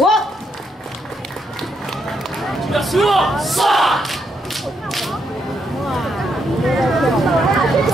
我是我杀！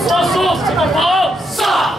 杀说什么跑？杀！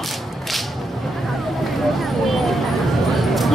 不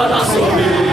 para subir.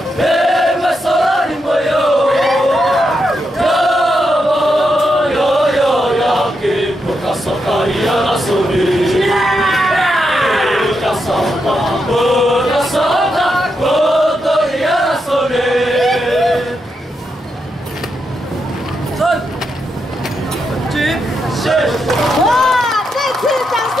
哇！再次掌声，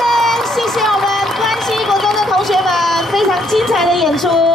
谢谢我们关西国中的同学们，非常精彩的演出。